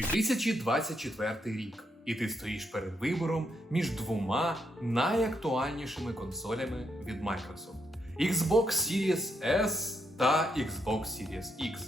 2024 рік, і ти стоїш перед вибором між двома найактуальнішими консолями від Microsoft: Xbox Series S та Xbox Series X.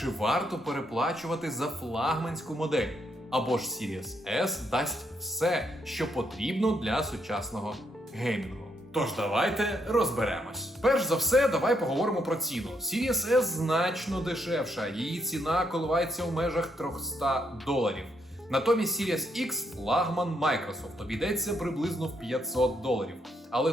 Чи варто переплачувати за флагманську модель? Або ж Series S дасть все, що потрібно для сучасного геймінгу. Тож давайте розберемось. Перш за все, давай поговоримо про ціну. Series S значно дешевша, її ціна коливається у межах 300 доларів. Натомість Series X флагман Microsoft обійдеться приблизно в 500 доларів. Але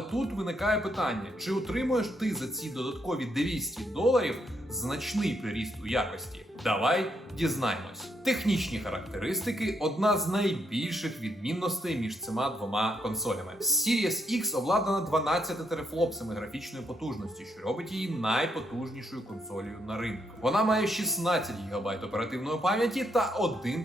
тут виникає питання: чи отримуєш ти за ці додаткові 200 доларів значний приріст у якості? Давай дізнаємось. Технічні характеристики одна з найбільших відмінностей між цими двома консолями. Series X обладнана 12 терафлопсами графічної потужності, що робить її найпотужнішою консолью на ринку. Вона має 16 ГБ оперативної пам'яті та 1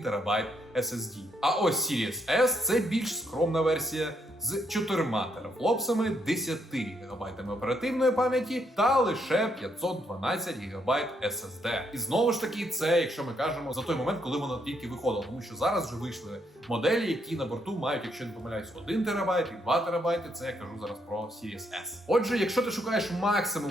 ТБ SSD. А ось Series S це більш скромна версія з 4 терафлопсами, 10 ГБ оперативної пам'яті та лише 512 ГБ SSD. І знову ж таки, це якщо ми кажемо за той момент, коли воно тільки виходило, тому що зараз вже вийшли моделі, які на борту мають, якщо не помиляюсь, 1 ТБ і 2 ТБ. Це я кажу зараз про Series S. Отже, якщо ти шукаєш максимум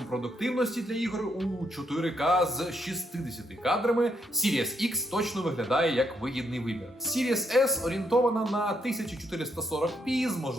продуктивності для ігор у 4К з 60 кадрами, Series X точно виглядає як вигідний вибір. Series S орієнтована на 1440p з можливістю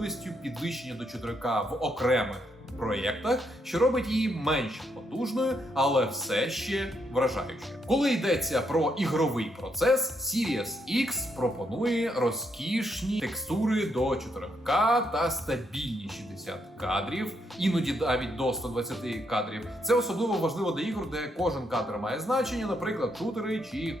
підвищення до 4К в окремих проєктах, що робить її менш потужною, але все ще вражаючою. Коли йдеться про ігровий процес, Series X пропонує розкішні текстури до 4К та стабільні 60 кадрів, іноді навіть до 120 кадрів. Це особливо важливо для ігор, де кожен кадр має значення, наприклад, шутери чи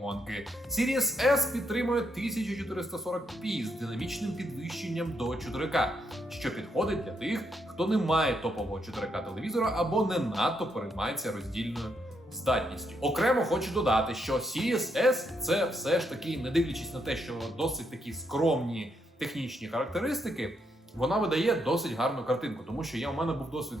гонки. Series S підтримує 1440p з динамічним підвищенням до 4К, що підходить для тих, хто не має топового 4К телевізора або не надто переймається роздільною здатністю. Окремо хочу додати, що Series S це все ж таки, не дивлячись на те, що досить такі скромні технічні характеристики, вона видає досить гарну картинку, тому що я у мене був досвід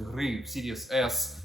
гри в Series S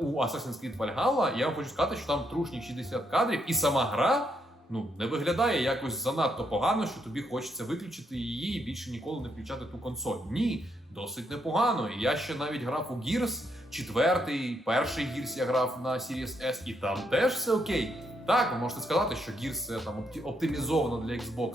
у Assassin's Creed Valhalla. Я вам хочу сказати, що там трушні 60 кадрів, і сама гра. Ну, не виглядає якось занадто погано, що тобі хочеться виключити її і більше ніколи не включати ту консоль. Ні, досить непогано. І я ще навіть грав у Gears, четвертий, перший Gears я грав на Series S, і там теж все окей. Так, ви можете сказати, що Gears це там оптимізовано для Xbox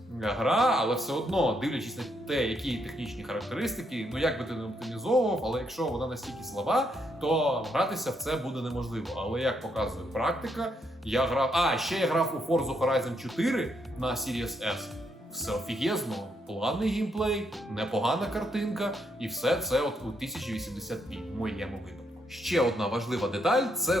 гра, але все одно, дивлячись на те, які технічні характеристики, ну як би ти не оптимізовував, але якщо вона настільки слаба, то гратися в це буде неможливо. Але як показує практика, я грав. А, ще я грав у Forza Horizon 4 на Series S. Все офігезно, плавний геймплей, непогана картинка, і все це от у 1080p в моєму випадку. Ще одна важлива деталь це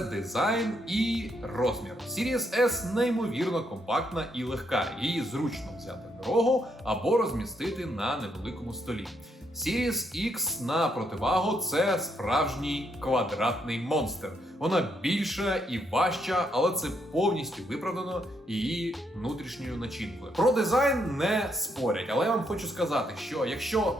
дизайн і розмір. Series S неймовірно компактна і легка. Її зручно взяти в дорогу або розмістити на невеликому столі. Series X на противагу це справжній квадратний монстр. Вона більша і важча, але це повністю виправдано її внутрішньою начинкою. Про дизайн не спорять, але я вам хочу сказати, що якщо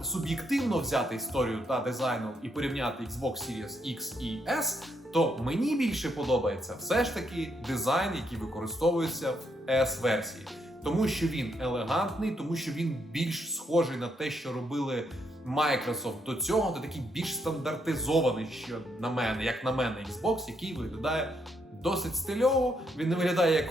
суб'єктивно взяти історію та дизайну і порівняти Xbox Series X і S, то мені більше подобається все ж таки дизайн, який використовується в S-версії. Тому що він елегантний, тому що він більш схожий на те, що робили Microsoft до цього, то такий більш стандартизований, що на мене, як на мене, Xbox, який виглядає досить стильово. Він не виглядає як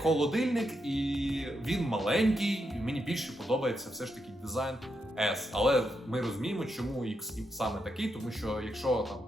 холодильник, і він маленький. І мені більше подобається все ж таки дизайн S. Але ми розуміємо, чому X саме такий, тому що якщо там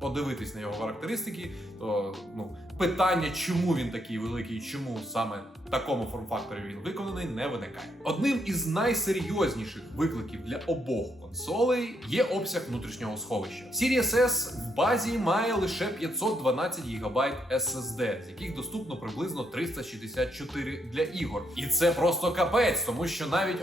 подивитись на його характеристики, то ну питання, чому він такий великий, чому саме в такому форм-факторі він виконаний, не виникає. Одним із найсерйозніших викликів для обох консолей є обсяг внутрішнього сховища. Series S в базі має лише 512 ГБ SSD, з яких доступно приблизно 364 для ігор. І це просто капець, тому що навіть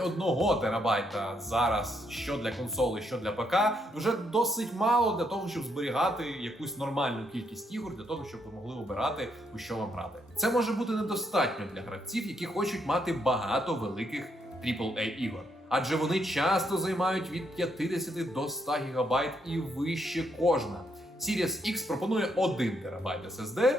одного терабайта зараз, що для консолей, що для ПК, вже досить мало для того, щоб зберігати якусь нормальну кількість ігор, для того, щоб ви могли обирати у що вам грати. Це може бути недостатньо для гравців, які хочуть мати багато великих AAA ігор. Адже вони часто займають від 50 до 100 ГБ і вище кожна. Series X пропонує 1 ТБ SSD,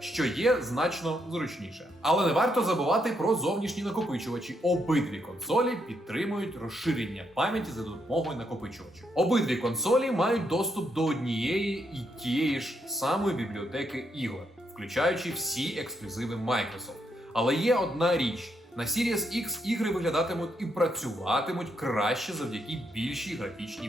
що є значно зручніше. Але не варто забувати про зовнішні накопичувачі. Обидві консолі підтримують розширення пам'яті за допомогою накопичувачів. Обидві консолі мають доступ до однієї і тієї ж самої бібліотеки ігор, включаючи всі ексклюзиви Microsoft. Але є одна річ. На Series X ігри виглядатимуть і працюватимуть краще завдяки більшій графічній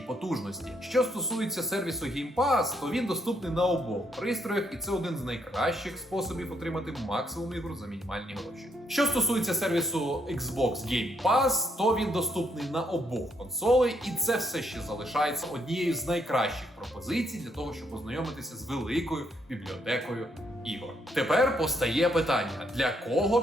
потужності. Що стосується сервісу Game Pass, то він доступний на обох пристроях, і це один з найкращих способів отримати максимум ігор за мінімальні гроші. Що стосується сервісу Xbox Game Pass, то він доступний на обох консолей, і це все ще залишається однією з найкращих пропозицій для того, щоб познайомитися з великою бібліотекою ігор. Тепер постає питання: для кого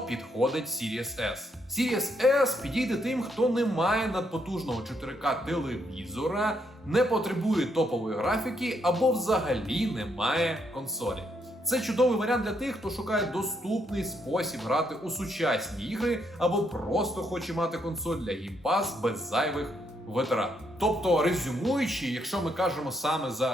підходить Series S? Series S підійде тим, хто не має надпотужного 4К телевізора, не потребує топової графіки або взагалі не має консолі. Це чудовий варіант для тих, хто шукає доступний спосіб грати у сучасні ігри або просто хоче мати консоль для Pass без зайвих витрат. Тобто, резюмуючи, якщо ми кажемо саме за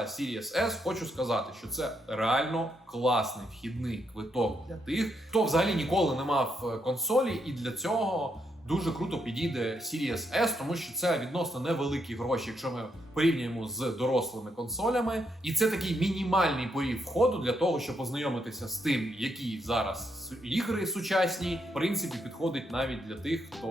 Series S, хочу сказати, що це реально класний вхідний квиток для тих, хто взагалі ніколи не мав е, консолі, і для цього дуже круто підійде Series S, тому що це відносно невеликі гроші, якщо ми порівнюємо з дорослими консолями. І це такий мінімальний порів входу для того, щоб познайомитися з тим, які зараз ігри сучасні, в принципі, підходить навіть для тих, хто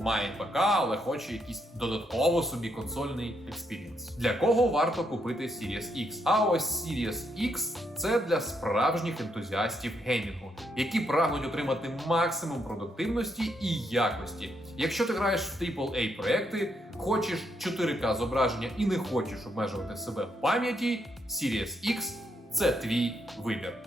має ПК, але хоче якийсь додатково собі консольний експірієнс. Для кого варто купити Series X? А ось Series X це для справжніх ентузіастів геймінгу, які прагнуть отримати максимум продуктивності і якості. Якщо ти граєш в AAA проекти, хочеш 4К зображення і не хочеш обмежувати себе в пам'яті, Series X це твій вибір.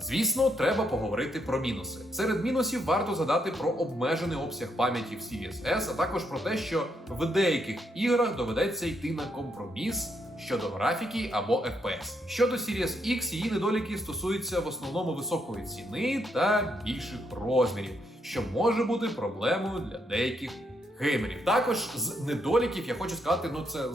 Звісно, треба поговорити про мінуси. Серед мінусів варто згадати про обмежений обсяг пам'яті в Series S, а також про те, що в деяких іграх доведеться йти на компроміс щодо графіки або FPS. Щодо Series X, її недоліки стосуються в основному високої ціни та більших розмірів, що може бути проблемою для деяких геймерів. Також з недоліків я хочу сказати, ну це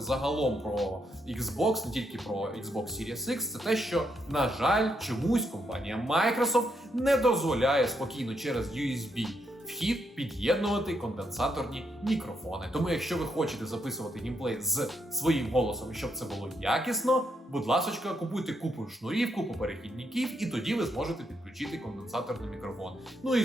загалом про Xbox, не тільки про Xbox Series X, це те, що на жаль, чомусь компанія Microsoft не дозволяє спокійно через USB вхід під'єднувати конденсаторні мікрофони. Тому, якщо ви хочете записувати геймплей з своїм голосом, щоб це було якісно, будь ласочка, купуйте купу шнурів, купу перехідників, і тоді ви зможете підключити конденсаторний мікрофон. Ну і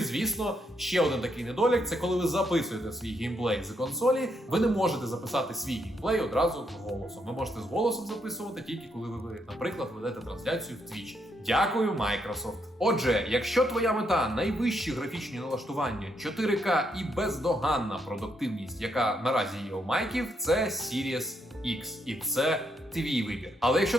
звісно, ще один такий недолік це коли ви записуєте свій геймплей з консолі, ви не можете записати свій геймплей одразу голосом. Ви можете з голосом записувати тільки коли ви, наприклад, ведете трансляцію в Twitch. Дякую, Microsoft. Отже, якщо твоя мета найвищі графічні налаштування, 4К і бездоганна продуктивність, яка наразі є у майків, це Series X. І це твій вибір. Але якщо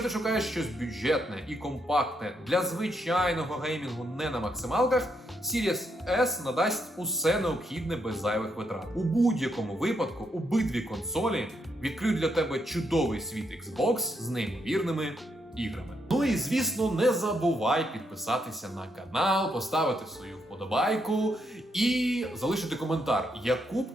ти шукаєш щось бюджетне і компактне для звичайного геймінгу не на максималках, Series S надасть усе необхідне без зайвих витрат. У будь-якому випадку обидві консолі відкриють для тебе чудовий світ Xbox з неймовірними іграми. Ну і звісно, не забувай підписатися на канал, поставити свою вподобайку і залишити коментар, яку б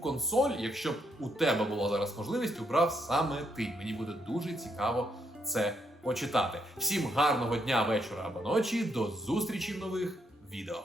консоль, якщо б у тебе була зараз можливість, обрав саме ти. Мені буде дуже цікаво це почитати. Всім гарного дня, вечора або ночі. До зустрічі в нових відео.